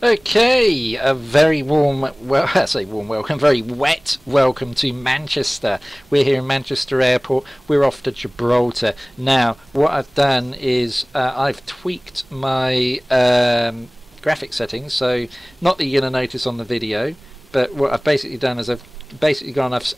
Okay, a very warm, well, I say warm welcome, very wet welcome to Manchester. We're here in Manchester Airport. We're off to Gibraltar. Now, what I've done is uh, I've tweaked my um, graphic settings, so not that you're going to notice on the video, but what I've basically done is I've basically gone, I've,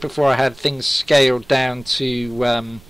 before I had things scaled down to um,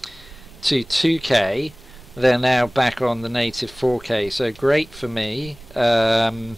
to 2K, they're now back on the native 4K. So great for me. Um,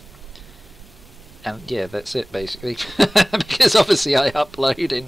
and yeah, that's it basically. because obviously I upload in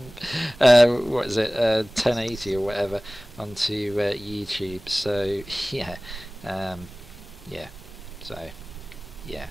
uh, what is it, uh, 1080 or whatever onto uh, YouTube. So yeah, um, yeah. So yeah.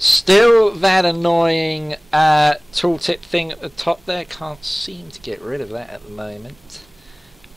Still that annoying uh, tooltip thing at the top there. Can't seem to get rid of that at the moment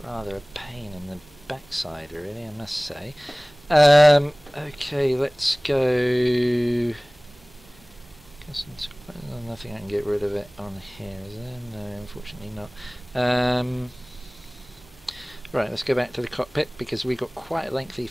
rather a pain in the backside really I must say. Um, okay let's go. Nothing I can get rid of it on here is there? no unfortunately not. Um, right let's go back to the cockpit because we've got quite a lengthy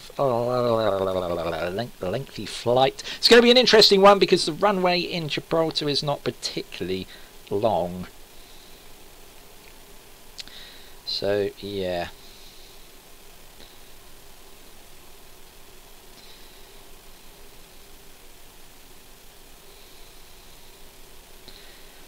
lengthy flight. It's going to be an interesting one because the runway in Gibraltar is not particularly long so, yeah.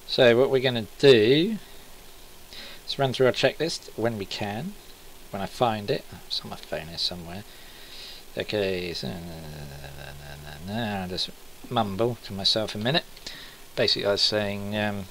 So what we're going to do is run through our checklist when we can, when I find it. On my phone here somewhere. Okay, so I'll just mumble to myself a minute. Basically I was saying um,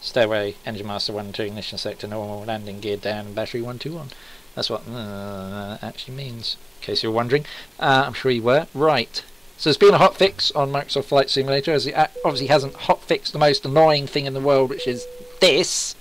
Stairway, engine master 1 2, ignition sector normal, landing gear down, battery 121. That's what uh, actually means, in case you're wondering. Uh, I'm sure you were. Right. So there's been a hot fix on Microsoft Flight Simulator, as it obviously hasn't hot fixed the most annoying thing in the world, which is this.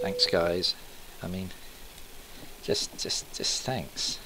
Thanks, guys. I mean, just, just, just thanks.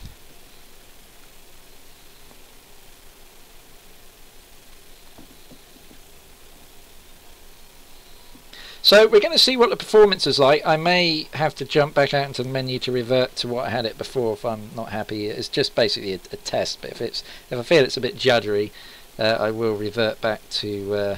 So we're going to see what the performance is like. I may have to jump back out into the menu to revert to what I had it before if I'm not happy. It's just basically a, a test, but if it's if I feel it's a bit juddery, uh, I will revert back to uh,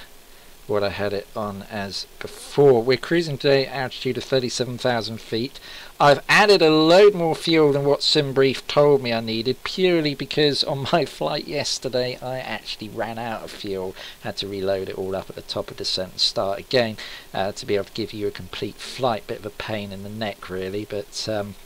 what I had it on as before. We're cruising today at altitude of 37,000 feet. I've added a load more fuel than what SimBrief told me I needed purely because on my flight yesterday I actually ran out of fuel. Had to reload it all up at the top of descent and start again uh, to be able to give you a complete flight. Bit of a pain in the neck really but um,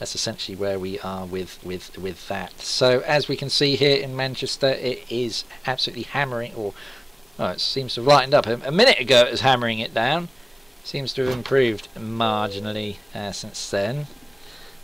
that's essentially where we are with with with that so as we can see here in Manchester it is absolutely hammering or Oh, it seems to have lightened up. A minute ago it was hammering it down. Seems to have improved marginally uh, since then.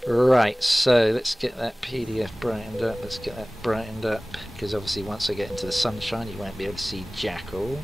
Right, so let's get that PDF brightened up. Let's get that brightened up because obviously once I get into the sunshine you won't be able to see Jackal.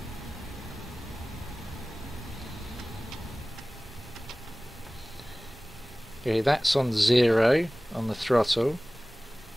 Okay, that's on zero on the throttle.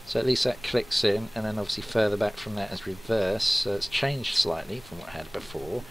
So at least that clicks in, and then obviously further back from that is reverse, so it's changed slightly from what I had before.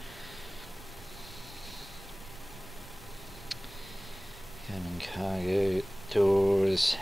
Cabin cargo, doors.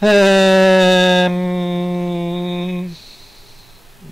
Um,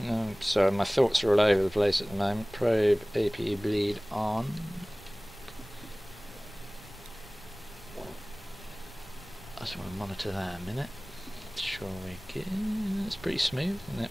no, sorry, my thoughts are all over the place at the moment. Probe APU bleed on. I just want to monitor that a minute. Sure we get it's pretty smooth, isn't it?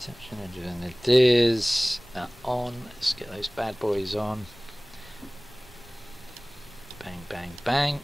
Temperature and it is on. Let's get those bad boys on. Bang, bang, bang.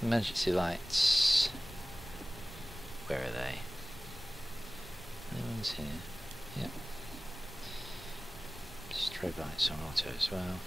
Emergency lights. Where are they? Anyone's here. Yep. Strobe lights on auto as well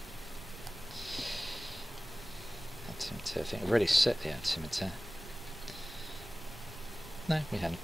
altimeter. I think I've already set the altimeter. No, we hadn't.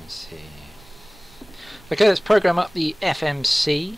Let's see. Okay, let's program up the FMC.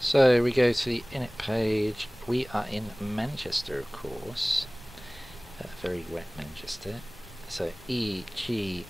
So we go to the init page. We are in Manchester, of course. Uh, very wet Manchester. So EGCC.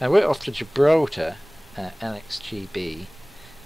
Now we're off to Gibraltar at LXGB.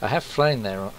I have flown there on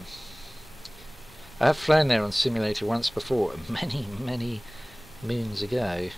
I have flown there on simulator once before, many, many moons ago.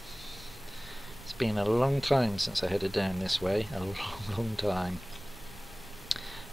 It's been a long time since I headed down this way, a long, long time.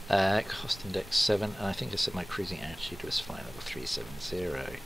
Uh, cost index 7, and I think I said my cruising altitude was flight level 370.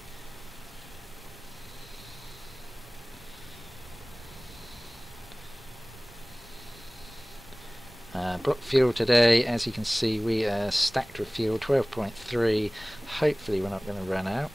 Uh, block fuel today, as you can see, we are stacked with fuel, 12.3. Hopefully we're not going to run out.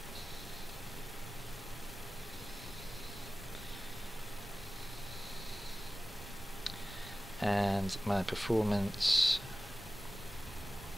And my performance,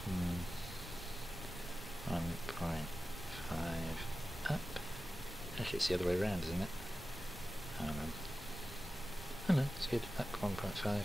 hmm, 1.5 up. Actually it's the other way around, isn't it? I don't know. No, it's good, up 1.5.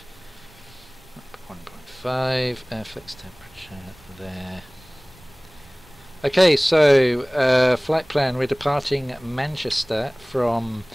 up 1.5 air flex temperature there okay so uh, flight plan we're departing Manchester from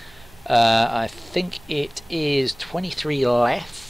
uh, I think it is 23 left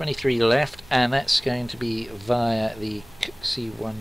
23 left and that's going to be via the C1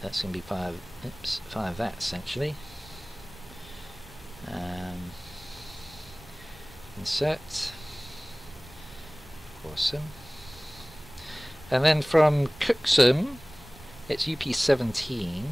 that's going to be via, oops, via that essentially um, insert Awesome. And then from KUXEM, it's UP17,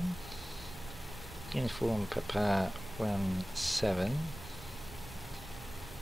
Uniform Papa 17,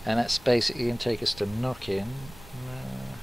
and that's basically going to take us to Knockin. Uh,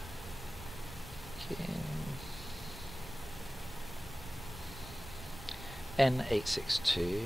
N862,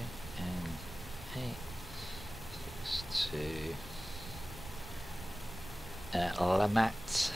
N862, uh, Lamat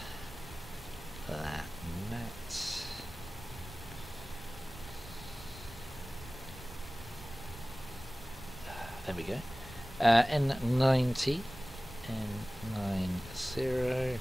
net. There we go. Uh, N90, N90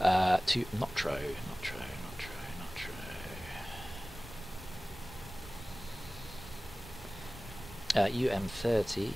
uh, to Notro, Notro, Notro, Notro. Uh, UM30,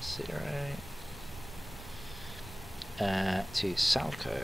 UM30 uh, to Salco.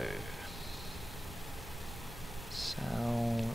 Salco.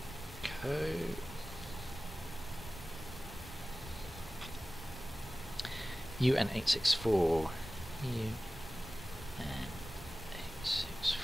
UN864. UN864.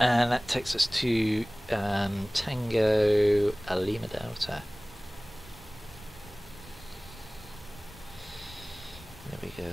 And that takes us to um, Tango Lima Delta. There we go.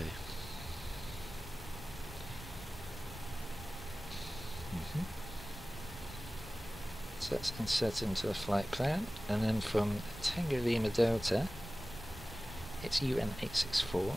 Mm -hmm. So that's insert into the flight plan, and then from Tango Lima Delta, it's UN864.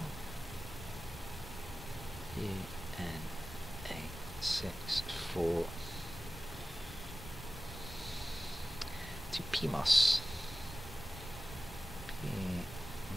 UN864 to PMOS.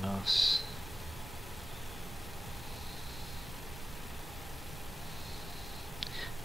PMOS.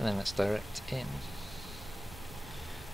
and then let's direct in.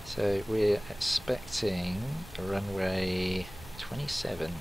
So we're expecting runway 27.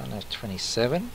Runway 27.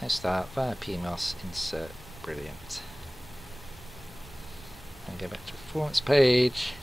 Let's start via PMOS, insert, brilliant. And go back to performance page,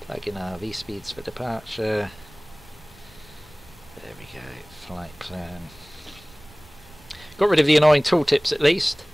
plug in our V-speeds for departure. There we go, flight plan. Got rid of the annoying tooltips at least.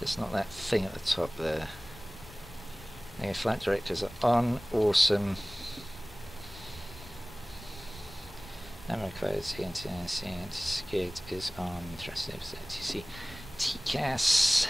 It's not that thing at the top there. Okay, flight directors are on, awesome. Camera closed, CNC, anti-skid is on, thrust ATC, TCAS.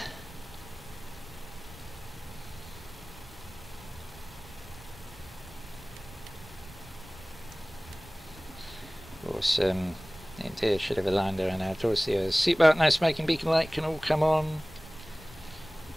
Awesome. Indeed, should have aligned there and outdoors. The uh, seatbelt, no smoking beacon light can all come on.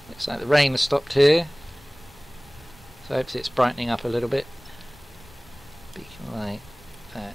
Looks like the rain has stopped here. So hopefully it's brightening up a little bit. Beacon light, that.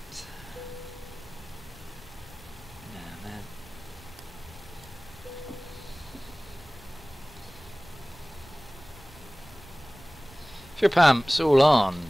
Trip amps all on.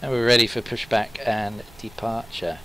Now we're ready for pushback and departure.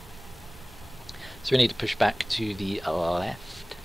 So we need to push back to the left.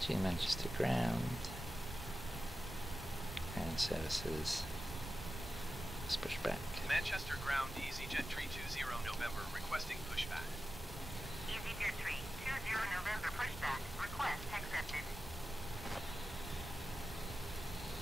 To Manchester Ground. Ground services. Let's push back. Manchester ground EasyJet 320 November requesting pushback. EasyJet 320 November pushback. Request accepted.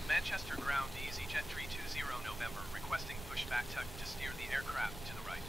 Manchester ground EasyJet 320 November requesting pushback to, to steer the aircraft to the right.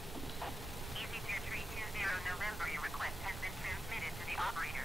EasyJet 320 November, your request has been transmitted to the operator.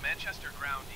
Manchester ground EasyJet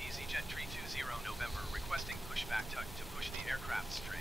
320 November pushback to, to push the aircraft straight.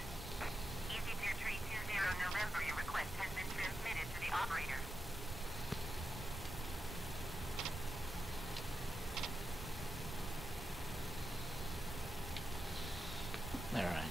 EasyJet 320 November, your request has been transmitted to the operator. Alright.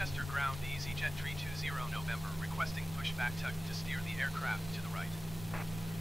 Manchester ground EasyJet 320 November requesting pushback to, to steer the aircraft to the right.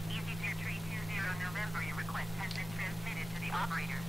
EasyJet 320 November, your request has been transmitted to the operator.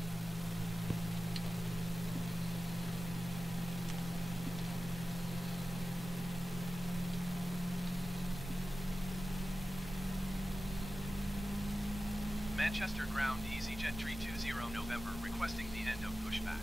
Manchester ground EasyJet 320 November requesting the end of pushback.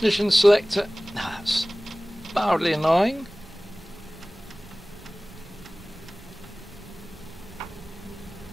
Mission selector. That's mildly annoying.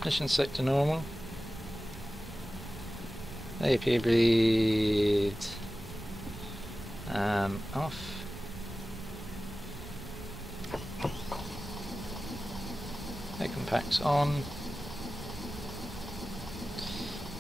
Mission selector normal. AP bleed. Um, off. Air compacts on.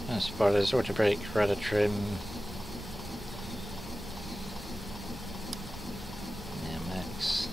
And spoilers, auto brake, rudder trim. Yeah, max.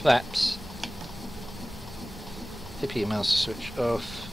Flaps. AP mouse switch off.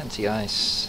Anti-ice.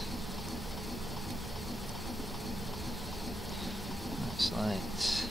That's light.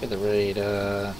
Get the radar.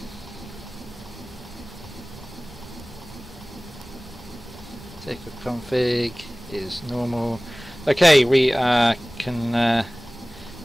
Take a config is normal. Okay, we uh, can uh,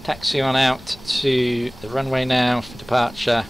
taxi on out to the runway now for departure.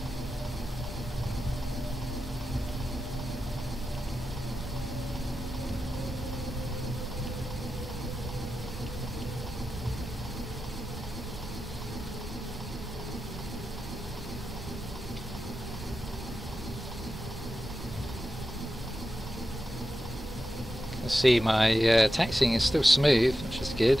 can see my uh, taxiing is still smooth, which is good.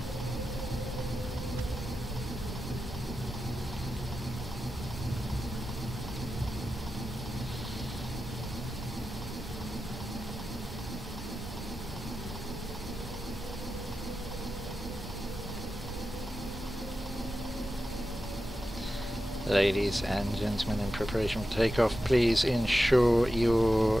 Ladies and gentlemen, in preparation for takeoff, please ensure your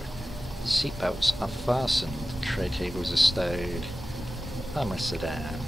seatbelts are fastened, tray tables are stowed, armrests are down,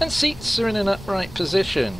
and seats are in an upright position.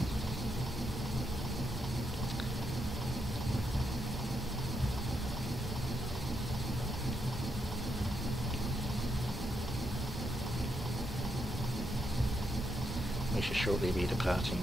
We should shortly be departing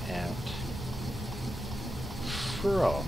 from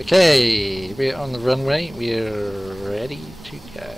Okay, we're on the runway. We're ready to go.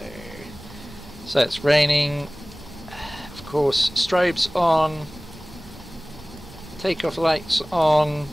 So it's raining. Of course, strobes on. Takeoff lights on.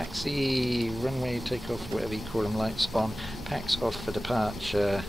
Taxi, runway, takeoff, whatever you call them, lights on. Packs off for departure.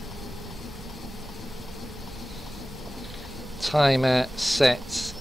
Timer set.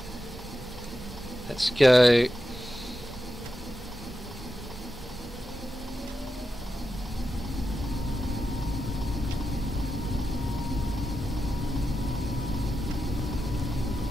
Let's go.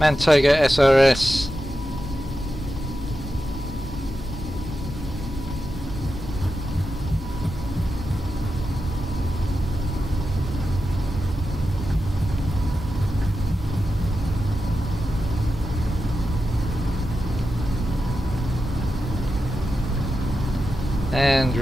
MAN TOGA SRS. And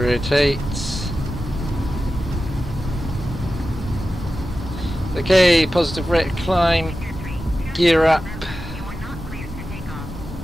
Okay, positive rate of climb. Gear up.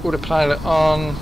Autopilot on.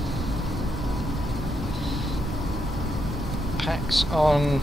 Packs on.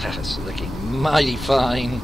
That's looking mighty fine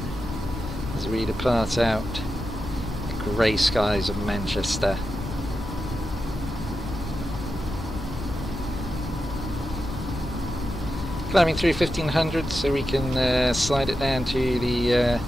we depart out the grey skies of Manchester. climbing through 1500 so we can uh, slide it down to the uh.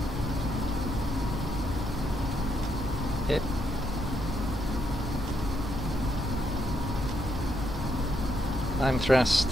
Climb thrust.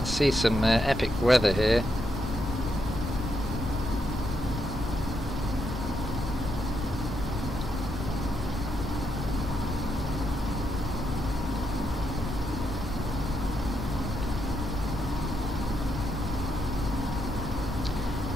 I see some uh, epic weather here.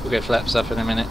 We'll get flaps up in a minute.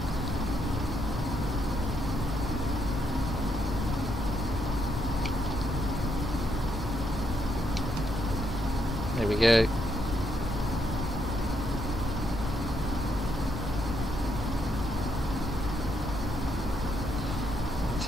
There we go.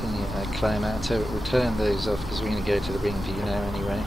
Continue our out it. We'll turn those off because we're going to go to the wing view now anyway.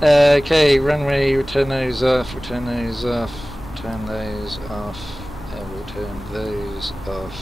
Uh, okay, runway, return those off, return those off, turn those off, uh, and we'll turn those off.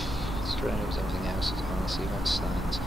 Strobes, everything else is on, see what signs.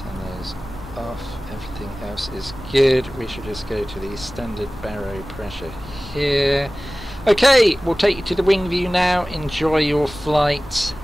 Turn those off, everything else is good. We should just go to the standard barrow pressure here. Okay, we'll take you to the wing view now. Enjoy your flight.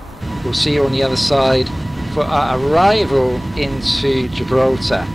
We'll see you on the other side for our arrival into Gibraltar.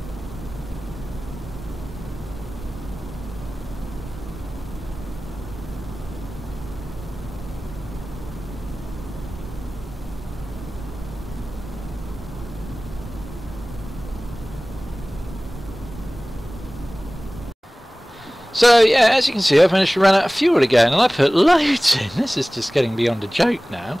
So yeah, as you can see, I've managed to run out of fuel again, and I put loads in. This is just getting beyond a joke now.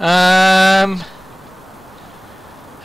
Um.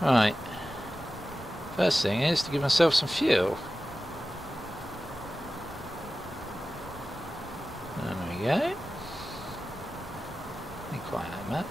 right. First thing is to give myself some fuel. There we go. Not quite that much.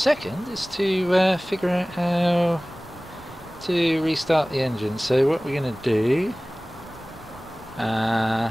Second is to uh, figure out how to restart the engine. So what we're going to do, uh,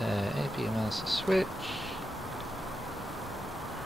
APU master switch,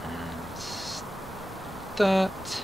and start.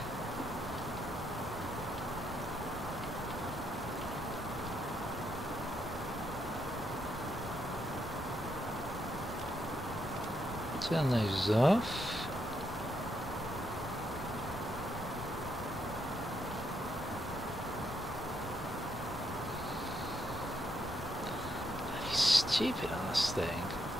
Turn those off. Stupid ass thing.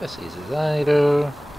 This is idle. AP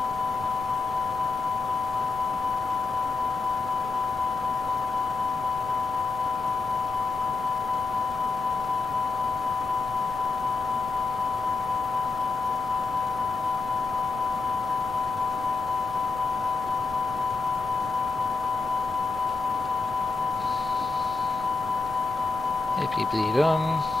bleed on.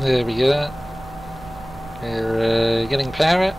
There we go. We're uh, getting power.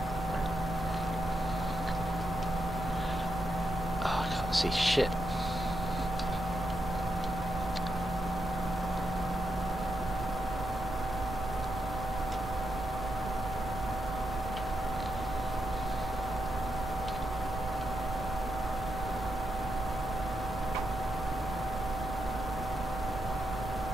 Oh, I can't see shit.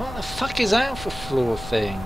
What the fuck is that for floor thing?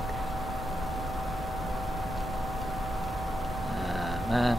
Ah, man.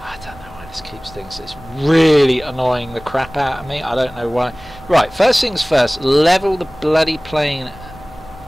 I don't know why this keeps things. It's really annoying the crap out of me. I don't know why. Right, first things first. Level the bloody plane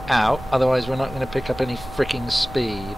out. Otherwise we're not going to pick up any freaking speed.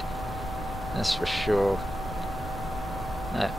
That's for sure. No.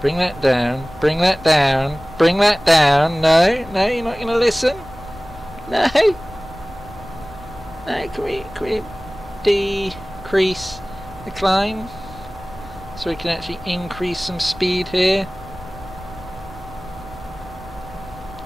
Bring that down. Bring that down. Bring that down. No, no, you're not going to listen. No. No, can we, can we decrease the climb so we can actually increase some speed here?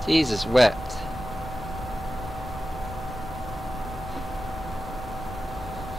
Jesus wept.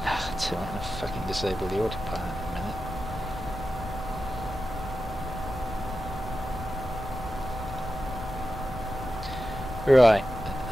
Ah, I'm gonna fucking disable the autopilot in a minute. Right,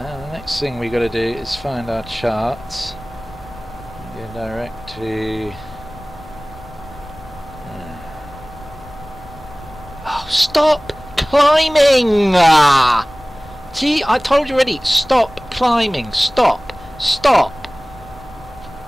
uh, the next thing we got to do is find our charts. Go direct to. uh, Oh, stop climbing! Ah! Gee, I told you already. Stop climbing. Stop. Stop.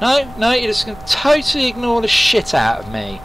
No, no, you're just going to totally ignore the shit out of me.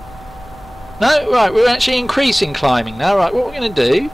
No, right, we're actually increasing climbing now. Right, what we're going to do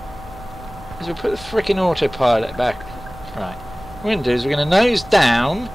is we'll put the frickin' autopilot back. Right, we're going to do is we're going to nose down.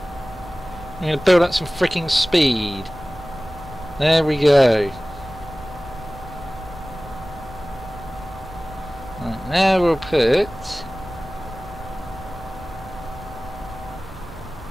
We're going to build up some freaking speed. There we go. Right, now we'll put...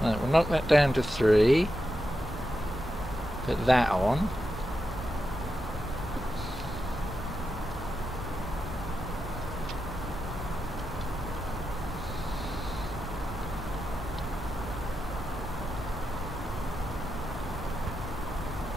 Right, we'll knock that down to three. Put that on.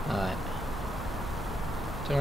Right.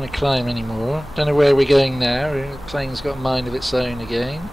Don't to climb anymore. Don't know where we're going now. The plane's got a mind of its own again.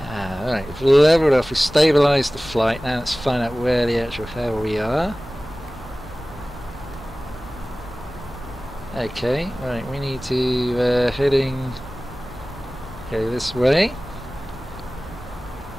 Ah, right, we've leveled off, we've stabilised the flight. Now let's find out where the actual hell we are. Okay, right, we need to uh, heading go this way.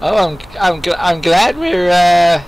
Oh, I'm I'm gl- I'm glad we're uh,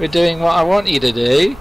we're doing what I want you to do.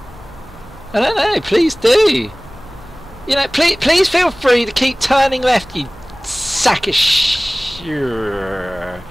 I don't know, please do. You know, please please feel free to keep turning left, you sack of sh. Yeah,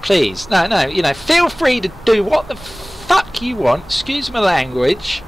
please. No, no. You know, feel free to do what the fuck you want. Excuse my language.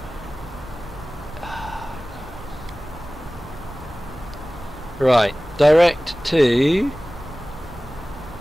Right, direct to.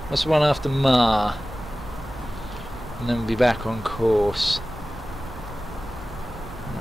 What's the one after Ma? And then we'll be back on course.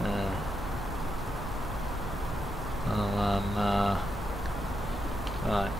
Uh, um, uh, right.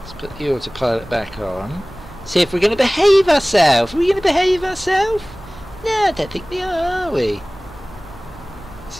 Let's put the autopilot back on. See if we're going to behave ourselves. Are we going to behave ourselves? No, I don't think we are, are we?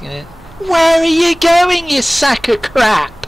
Gonna... Where are you going, you sack of crap?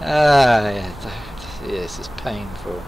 Ah, yeah, th- this is painful.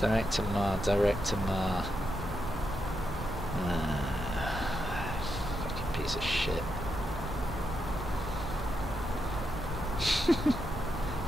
Direct to Ma, direct to Ma. Ah, piece of shit.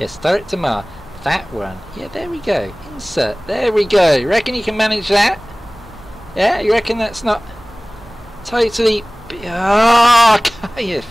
yes, direct to Ma. That one. Yeah, there we go. Insert. There we go. Reckon you can manage that? Yeah, you reckon that's not totally... Oh, can you...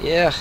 Yeah.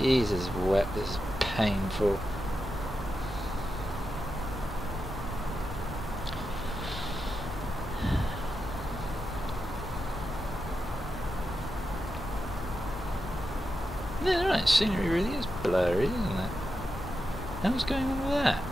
Jesus wept. This is painful. Yeah, right, scenery really is blurry, isn't it? What's going on with that?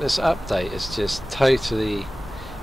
This update is just totally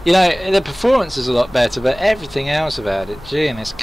you know, the performance is a lot better, but everything else about it, gee, and it's,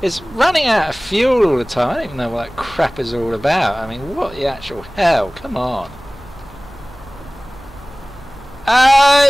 it's running out of fuel all the time. I don't even know what that crap is all about. I mean, what the actual hell? Come on.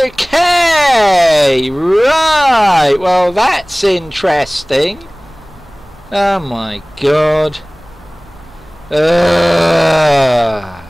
Okay, right. Well, that's interesting. Oh my god. Uh,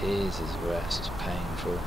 Jesus, this is painful.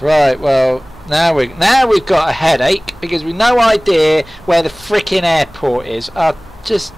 Right, well, now we now we've got a headache because we've no idea where the frickin' airport is. Oh, just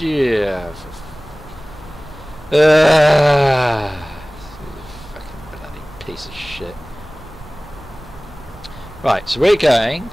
yeah. Uh, Piece of shit. Right, so we're going.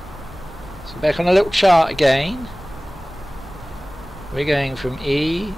So back on a little chart again. We're going from E,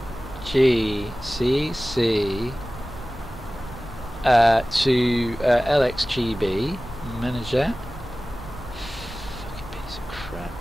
G, C, C uh, to uh, LXGB. Manage that. Fucking piece of crap.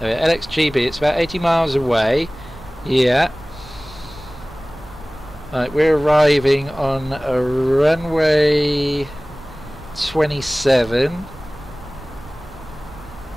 There LXGB, it's about 80 miles away. Yeah. Right, we're arriving on a runway 27.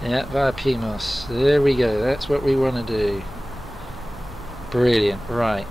Yeah, via PMOS. There we go, that's what we want to do. Brilliant, right.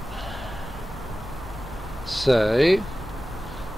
So,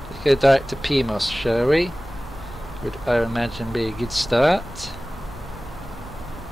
let's go direct to PMOS, shall we? Would I imagine be a good start.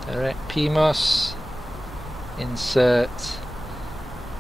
Direct PMOS. Insert.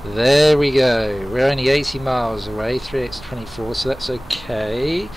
There we go. We're only 80 miles away, 3x24, so that's okay.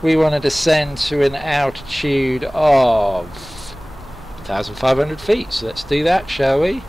We want to descend to an altitude of 1,500 feet, so let's do that, shall we?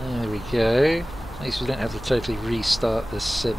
There we go. At least we don't have to totally restart the sim.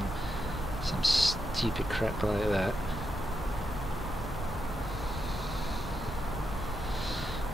Some stupid crap like that.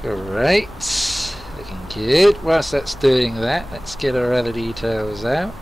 Alright. Looking good. Whilst that's doing that, let's get our other details out.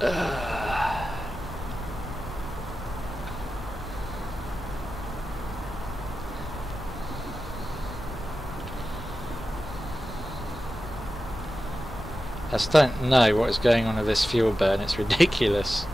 Uh, I just don't know what is going on with this fuel burn. It's ridiculous.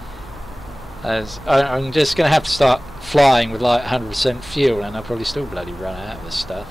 As I'm just going to have to start flying with like 100% fuel, and I'll probably still bloody run out of this stuff.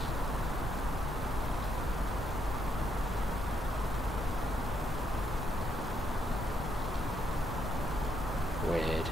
Weird.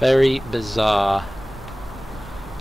Very bizarre.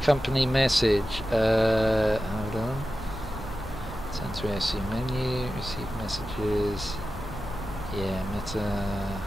Company message. Uh, hold on. To SC menu, receive messages. Yeah, METAR.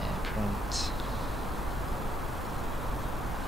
Yeah, print.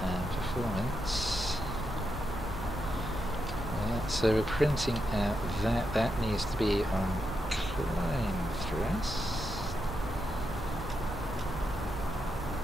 And performance. Yeah, so we're printing out that. That needs to be on climb thrust.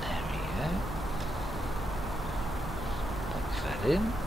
There we go. Plug that in.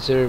Zero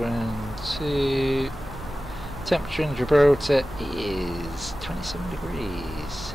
one two. Temperature in Gibraltar is twenty seven degrees.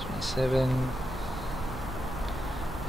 Twenty seven.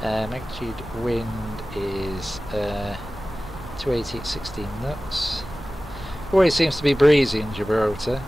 Uh, magnitude wind is uh, 280 at 16 knots. Always seems to be breezy in Gibraltar.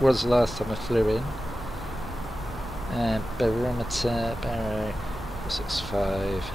Was the last time I flew in. Uh, barometer, barrow, 65.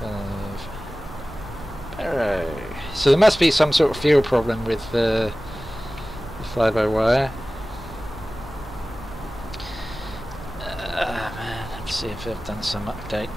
65. Barrow. So there must be some sort of fuel problem with the, the fly-by wire. Uh, man, let's see if they've done some update.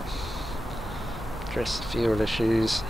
Address fuel issues.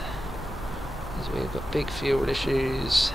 We've got big fuel issues.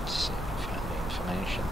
Let's see if I can find the information.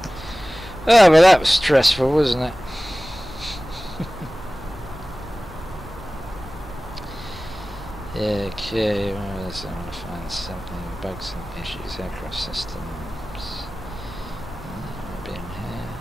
Oh, well that was stressful, wasn't it? okay, I'm going to find something, bugs and issues, aircraft systems. In here.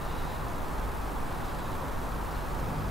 Hmm.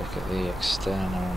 Look at the external.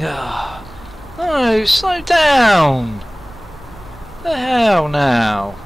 aircraft. Ah, slow down. The hell now.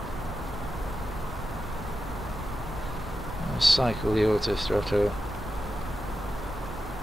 I'll cycle the auto throttle.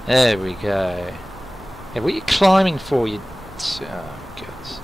There we go. Yeah, what are you climbing for, you... Oh, God.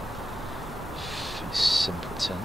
Simpleton.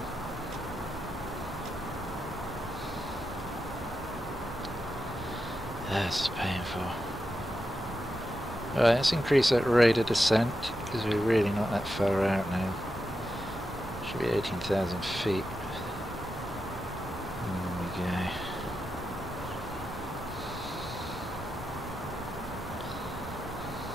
That's painful. Alright, let's increase that rate of descent, because we're really not that far out now. Should be 18,000 feet.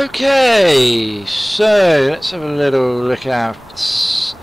Okay, so let's have a little look outside.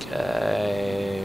Okay,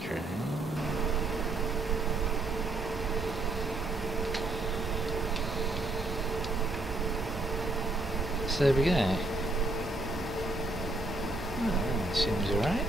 train. So there we go. Oh, seems alright.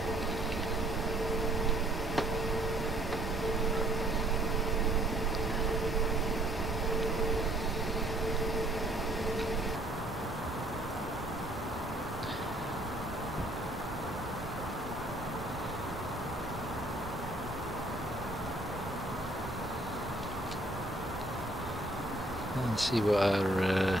Let's see what our uh,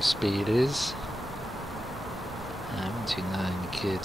arrival speed is. Uh, 129 good.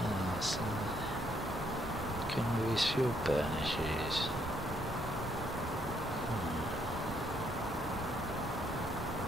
Uh, so can we use fuel burn issues? Hmm.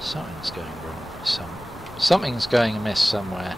Something's going wrong. Some something's going amiss somewhere.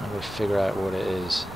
I'm to figure out what it is.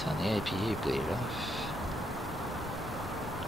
Turn off.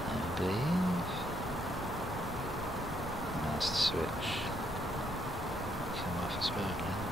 I believe. Master switch. Come off as well now.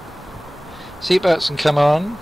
Seatbelts can come on.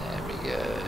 There we go.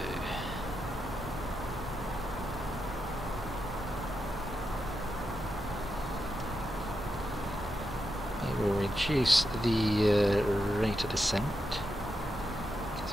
Will reduce the uh, rate of descent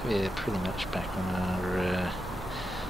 we're pretty much back on our, uh,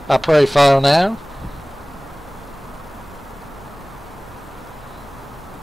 our profile now.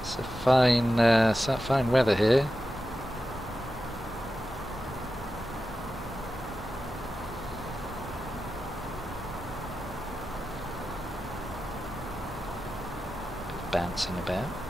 It's a fine, uh, fine weather here. Bouncing about.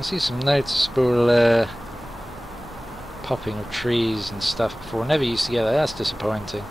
Can see some noticeable uh, popping of trees and stuff before. Never used to get that. That's disappointing.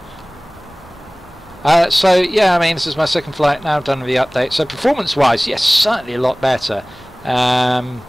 Uh, so yeah, I mean this is my second flight now. I've done with the update. So performance-wise, yes, certainly a lot better. Um,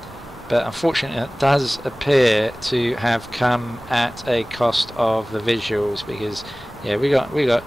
but unfortunately, it does appear to have come at a cost of the visuals because yeah, we got we got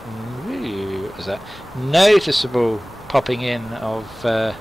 ooh, was that noticeable popping in of. Uh,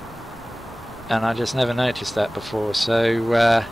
and I just never noticed that before. So uh,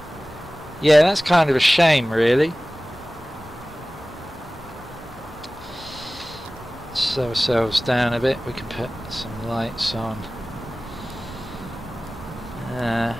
yeah, that's kind of a shame, really. Slow ourselves down a bit. We can put some lights on. Uh,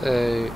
So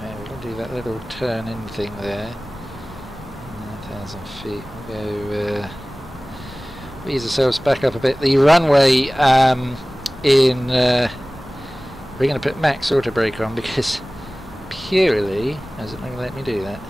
yeah, we can do that little turn in thing there. 9,000 feet. We'll go uh, ease ourselves back up a bit. The runway um, in uh, we're going to put max auto brake on because purely is it not going to let me do that?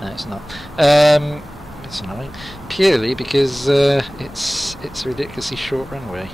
No, it's not. Um, it's annoying. Purely because uh, it's it's a ridiculously short runway.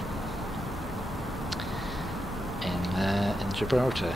uh, in Gibraltar.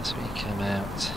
As we come out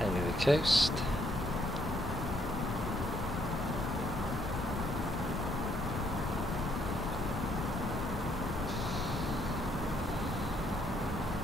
over the coast.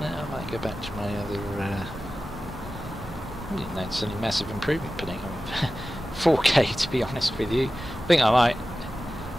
Now I might go back to my other uh, didn't notice any massive improvement putting on 4K to be honest with you. I think I might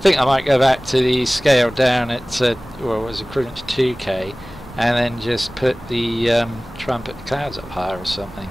think I might go back to the scale down at uh, well it was equivalent to 2K and then just put the um, trumpet clouds up higher or something.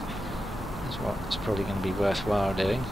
That's what's probably going to be worthwhile doing.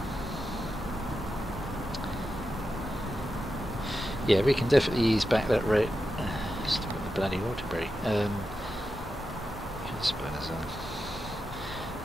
Yeah, we can definitely ease back that rate. Just put the bloody auto brake. Um,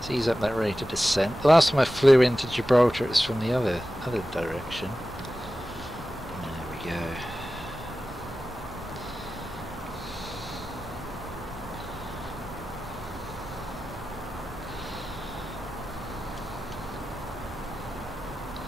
Ease up that rate of descent. The last time I flew into Gibraltar it was from the other other direction. There we go.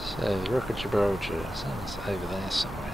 So, the Rock of Gibraltar, it's over there somewhere.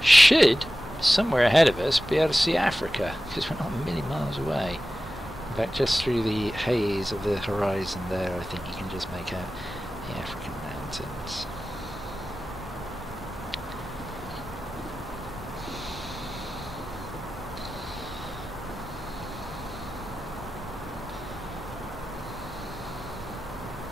Should, somewhere ahead of us, be able to see Africa, because we're not million miles away. In fact, just through the haze of the horizon there, I think you can just make out the African mountains.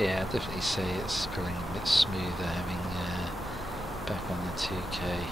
Yeah, I'd definitely say it's feeling a bit smoother having uh, back on the 2K.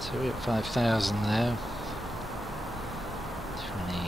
So we're at 5,000 now. 20.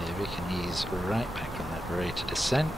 Yeah, we can ease right back on that rate of descent.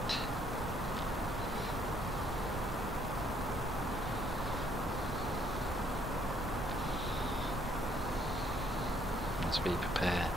As we prepare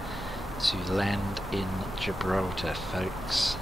to land in Gibraltar, folks.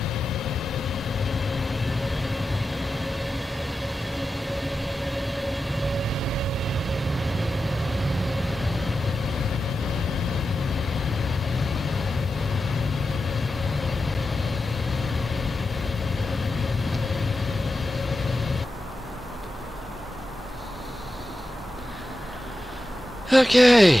Okay.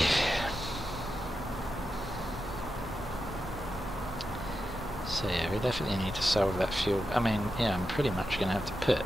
So yeah, we definitely need to solve that fuel. I mean, yeah, I'm pretty much going to have to put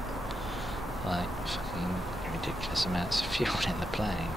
like fucking ridiculous amounts of fuel in the plane.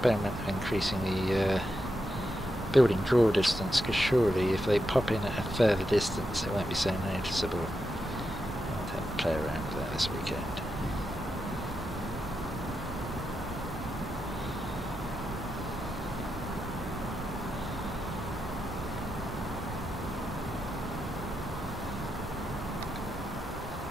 Experiment of increasing the uh, building draw distance because surely if they pop in at a further distance it won't be so noticeable. I'll have to play around with that this weekend.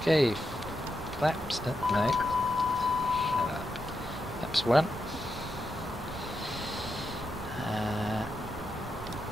Okay, flaps, no, shut up. Flaps one.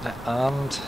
Uh, armed.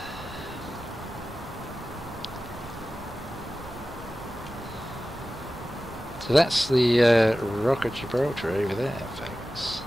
So that's the uh, Rock of Gibraltar over there, folks.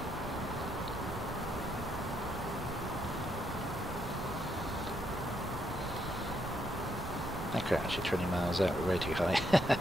Could actually 20 miles out, we're way too high.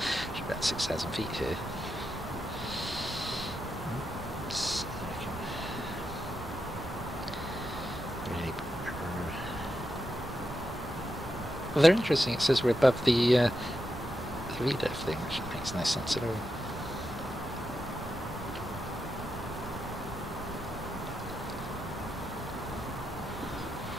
About 6,000 feet here. Oops, I can really Well, they're interesting. It says we're above the uh, the VDEV thing, which makes no sense at all.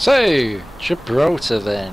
So, Gibraltar then.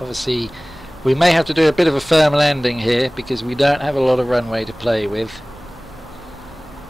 Obviously, we may have to do a bit of a firm landing here because we don't have a lot of runway to play with.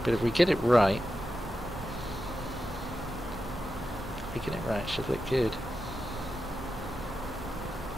But if we get it right, if we get it right, should look good.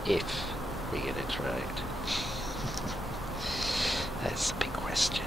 If we get it right. That's the big question.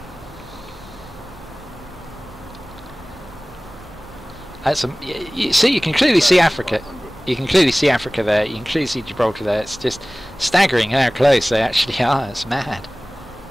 That's a, you see, you can clearly see Africa. You can clearly see Africa there. You can clearly see Gibraltar there. It's just staggering how close they actually are. It's mad.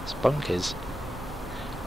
It's bonkers.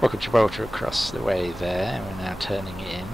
Rock of Gibraltar across the way there. We're now turning in.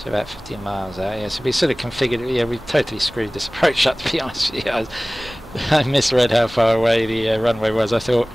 So about 15 miles out, yeah. So we sort of configured, yeah, we totally screwed this approach up, to be honest with you. I, misread how far away the uh, runway was. I thought,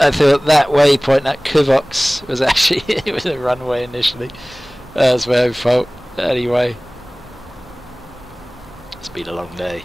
I thought that waypoint at Kuvox was actually it was a runway initially. That's my own fault. Anyway, it's been a long day.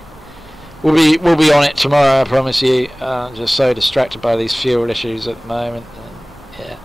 We'll be we'll be on it tomorrow. I promise you. Uh, I'm just so distracted by these fuel issues at the moment. And, yeah.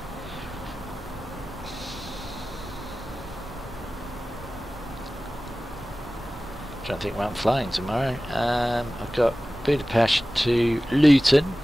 Trying to think where I'm flying tomorrow. Um, I've got Budapest to Luton,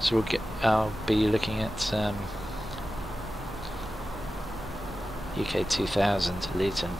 so we'll get. I'll be looking at um, UK 2000 to Luton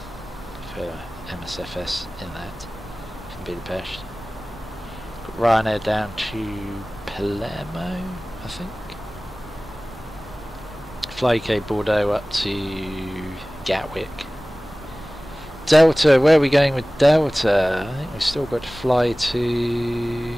for MSFS in that from Budapest. Got Ryanair down to Palermo, I think. Fly UK Bordeaux up to Gatwick. Delta, where are we going with Delta? I think we've still got to fly to...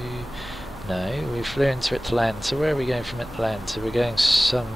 No, we flew into Atlanta. Where are we going from Atlanta? We're going some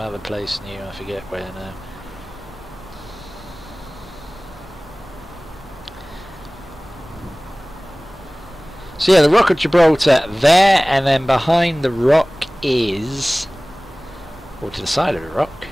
other place new, I forget where now. So yeah, the Rock of Gibraltar there, and then behind the rock is or to the side of the rock,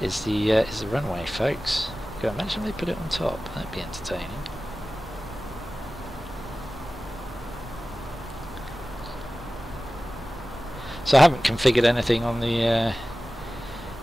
is the uh, is the runway, folks. Go imagine they put it on top. That'd be entertaining. So I haven't configured anything on the uh,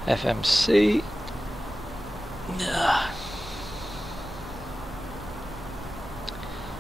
FMC.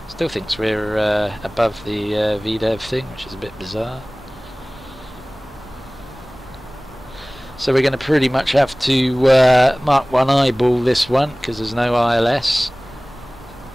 Still thinks we're uh, above the uh, VDEV thing, which is a bit bizarre. So we're going to pretty much have to uh, mark one eyeball this one because there's no ILS.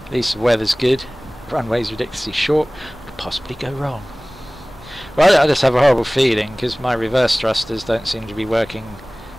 At least the weather's good. Runway's ridiculously short. Could possibly go wrong. Well, I just have a horrible feeling because my reverse thrusters don't seem to be working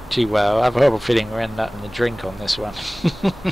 too well. I have a horrible feeling we're ending up in the drink on this one.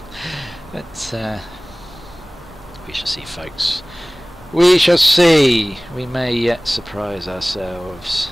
but uh, we shall see, folks. We shall see. We may yet surprise ourselves.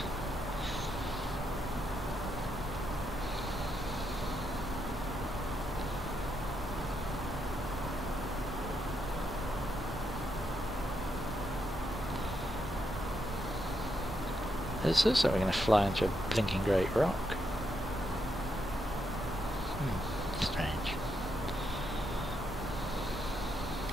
This is this? Are we going to fly into a blinking great rock? Hmm, strange.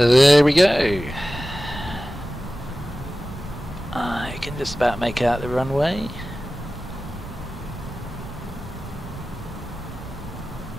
There we go. I can just about make out the runway.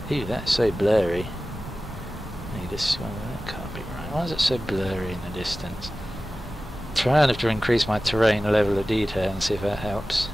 Ew, that's so blurry. Need this one. That can't be right. Why is it so blurry in the distance? Trying to increase my terrain level of detail and see if that helps.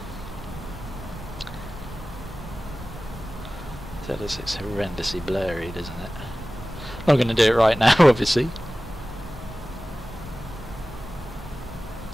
That is it's horrendously blurry, doesn't it? I'm going to do it right now, obviously.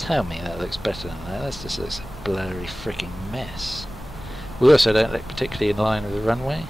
Tell me that looks better than that. That's just looks a blurry freaking mess. We also don't look particularly in line with the runway.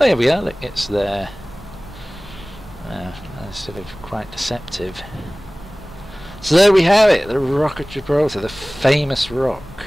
Oh, here we are. Look, it's there. Uh, that's sort of quite deceptive. So there we have it, the Rock of Gibraltar, the famous rock.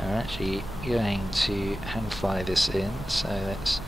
I'm actually going to hand fly this in, so let's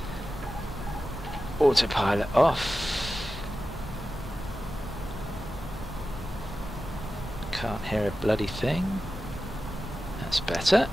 autopilot off. Can't hear a bloody thing. That's better.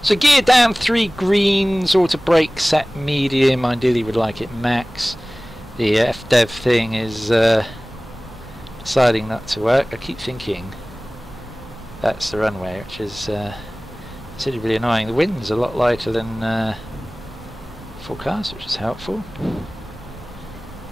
So gear down three greens, auto brake set medium, ideally would like it max. The VDEV thing is uh, deciding not to work. I keep thinking that's the runway, which is uh, considerably annoying. The wind's a lot lighter than uh, forecast, which is helpful.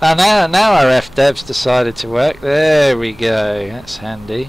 Now, now our VDEV's decided to work. There we go. That's handy.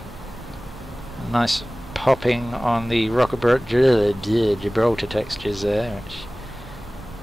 Nice popping on the Gibraltar textures there, which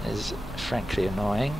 is frankly annoying.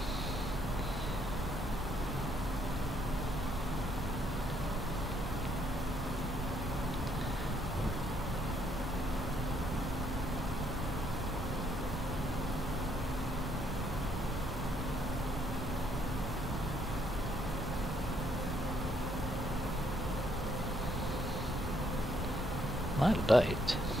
Might bite.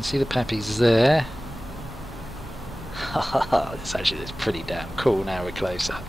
Can see the PAPIs there. it's actually it's pretty damn cool now we're close up.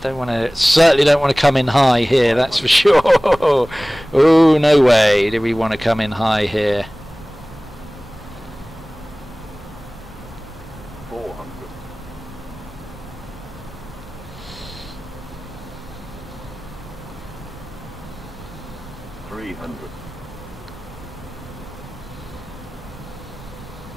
Don't want to, certainly don't want to come in high here, that's for sure. oh, no way do we want to come in high here.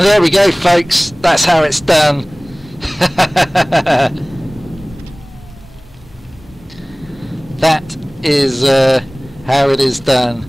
And there we go, folks. That's how it's done. that is uh, how it is done.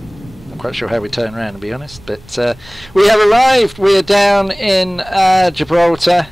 Not quite sure how we turn around, to be honest. But uh, we have arrived. We are down in uh, Gibraltar.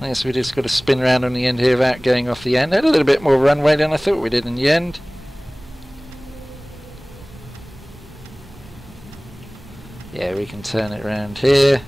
Guess we just got to spin around on the end here without going off the end. Had a little bit more runway than I thought we did in the end. Yeah, we can turn it around here.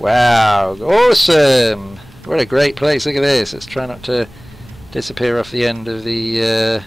Wow, awesome! What a great place, look at this. Let's try not to disappear off the end of the uh,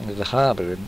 end of the harbour.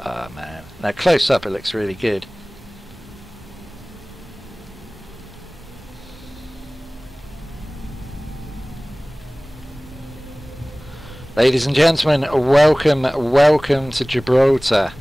Oh man, now close up it looks really good. Ladies and gentlemen, welcome, welcome to Gibraltar.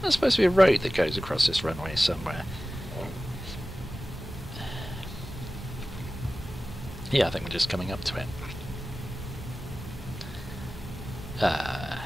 There's supposed to be a road that goes across this runway somewhere. Yeah, I think we're just coming up to it. Uh,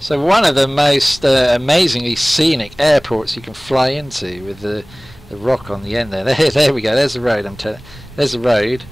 so one of the most uh, amazingly scenic airports you can fly into with the, the rock on the end there. There, there we go. There's the road. I'm telling. There's the road.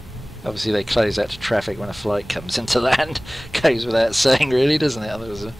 Obviously, they close out to traffic when a flight comes into land. Goes without saying, really, doesn't it? Otherwise, it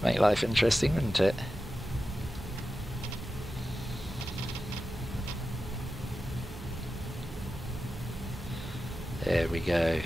make life interesting, wouldn't it? There we go.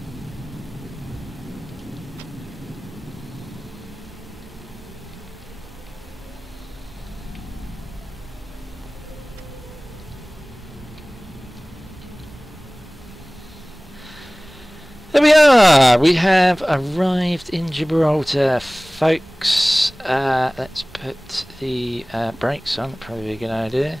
There we are! We have arrived in Gibraltar, folks. Uh, let's put the uh, brakes on, probably a good idea.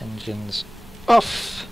Engines off!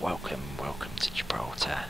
Welcome, welcome to Gibraltar.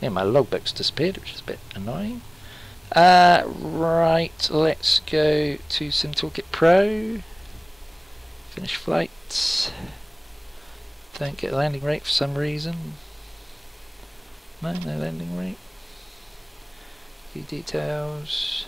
Yeah, my logbook's disappeared, which is a bit annoying. Uh, right, let's go to SimToolkit Pro. Finish flights. Don't get landing rate for some reason. No, no landing rate. View details.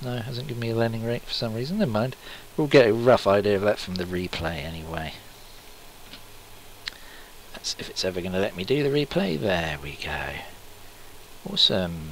No, hasn't given me a landing rate for some reason. Never mind. We'll get a rough idea of that from the replay anyway. That's if it's ever going to let me do the replay. There we go. Awesome.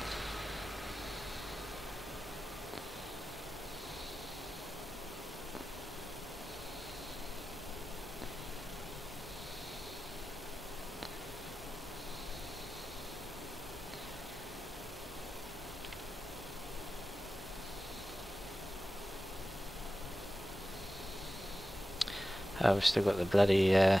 We've still got the bloody, uh...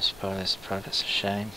Spoilers, that's a shame.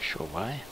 Sure why.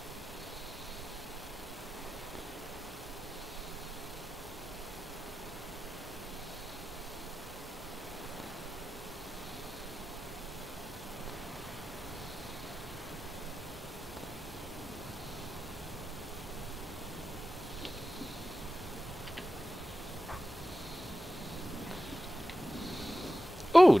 Oh,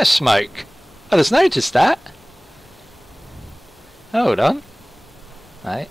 tyre smoke. I just noticed that. Hold on. Right.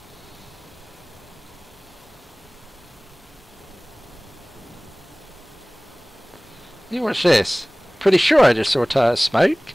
You watch this. Pretty sure I just saw a tyre smoke.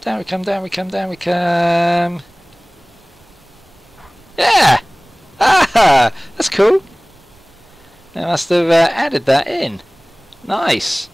Down we come, down we come, down we come. Yeah! Ah! That's cool. They must have uh, added that in. Nice.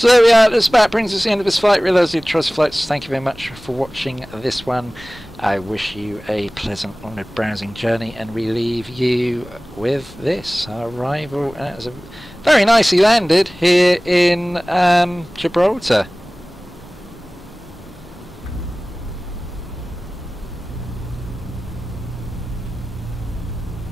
So there we are, this about brings us to the end of this flight. Realise the Trust Flights, thank you very much for watching this one. I wish you a pleasant onward browsing journey and we leave you with this, our arrival as very nicely landed here in um, Gibraltar.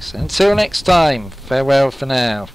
Folks. Until next time, farewell for now.